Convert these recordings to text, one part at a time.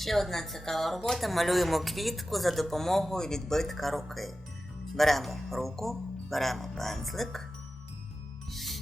Ще одна цікава робота. Малюємо квітку за допомогою відбитка руки. Беремо руку, беремо пензлик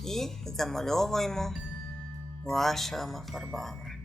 і замальовуємо вашими фарбами.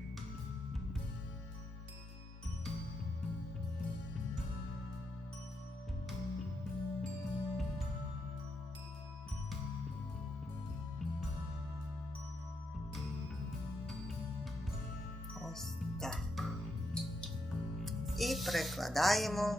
І прикладаємо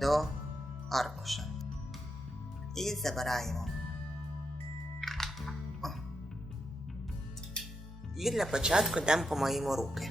до аркуша. І забираємо. О. І для початку йдемо по помиємо руки.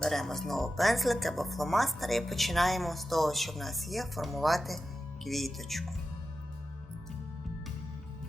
Беремо знову пензлик або фломастер і починаємо з того, що в нас є, формувати квіточку.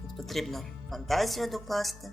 Тут потрібно фантазію докласти.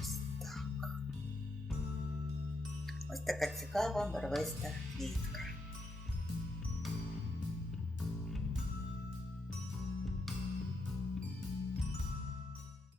Ось так. Ось така цікава барвиста квітка.